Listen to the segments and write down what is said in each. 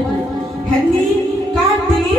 नको ह्यांनी काठी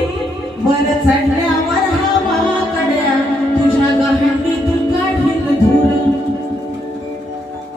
वर चढल्यावर हा महाकड्या तुझ्या गहनीतून काढील धूर.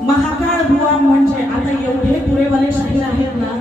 महाकाळ बुवा म्हणजे आता एवढे पुरेवाले शाहीर आहेत ना.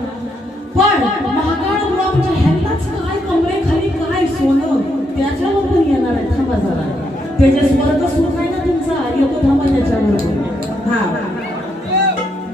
पण महाकाळ बुवा म्हणजे ह्यांनाच काय कमरे खाली काय सोनं? त्याच्यावर येणार आहे थांबा जरा. त्याचे स्वर्ग सुख आहे ना तुमचा? येतो थांबा त्याच्यावर हा.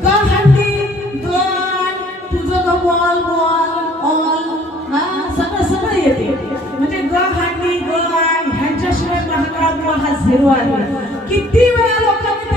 गहनी दोन तुझं गोल गोल. येते. म्हणजे ग हाती ग आण ह्यांच्याशिवाय महाकाळ हा झिरो आहे. किती वेळा लोकांनी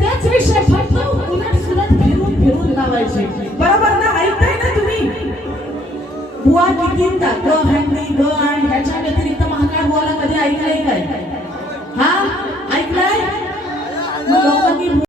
त्याच विषय फक्त उलट सुलट फिरून फिरून लावायचे. बरोबर ना? ऐकताय ना तुम्ही? बुवा कितींदा ग हाती ग आणि ह्याच्या व्यतिरिक्त महाकाळ बुवाला कधी ऐकलंय काय हा?